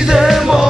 Idemo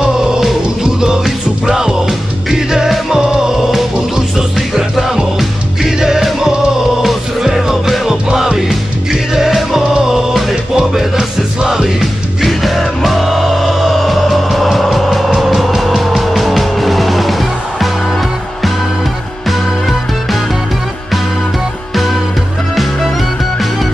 u Dudovicu pravo Idemo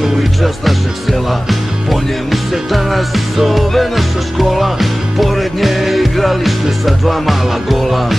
otačbinu i čast našeg sela. Po njemu se danas zove naša škola. Pored nje je igralište sa dva mala gola.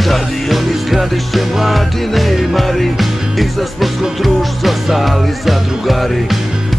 Stadion izgradiše mladine i mari. Iza sportskog društva stali zadrugari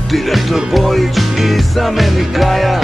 Direktor Bojić i zamenik Gaja.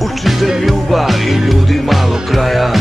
Učitelj Ljuba i ljudi malog kraja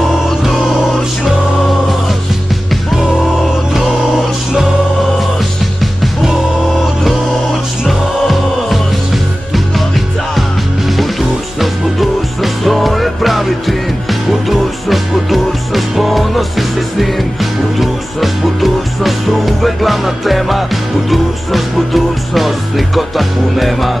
pravi tim. Budućnost, budućnost, ponosi se s njim. Budućnost, budućnost, uvek glavna tema. Budućnost, budućnost, niko takvu nema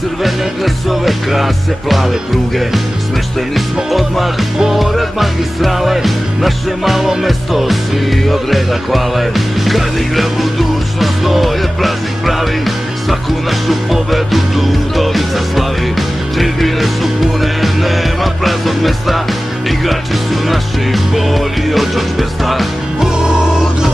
crvene glasove krase plave pruge. Smešteni smo odmah pored magistrale. Naše malo mesto svi od reda hvale. Kad igra budućnost to je praznik pravi. Svaku našu pobedu Dudovica slavi. Tribine su pune, nema praznog mesta. Igrači su naši bolji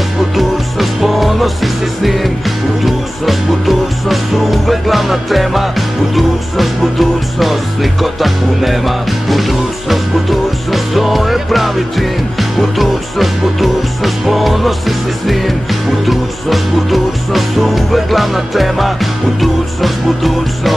Budućnost, budućnost, ponosi se s njim. Budućnost, budućnost, uvek glavna tema. Budućnost, budućnost, niko takvu nema. Budućnost, budućnost, to je pravi tim Budućnost, budućnost, ponosi se s njim. Budućnost, budućnost, uvek glavna tema. Budućnost, budućnost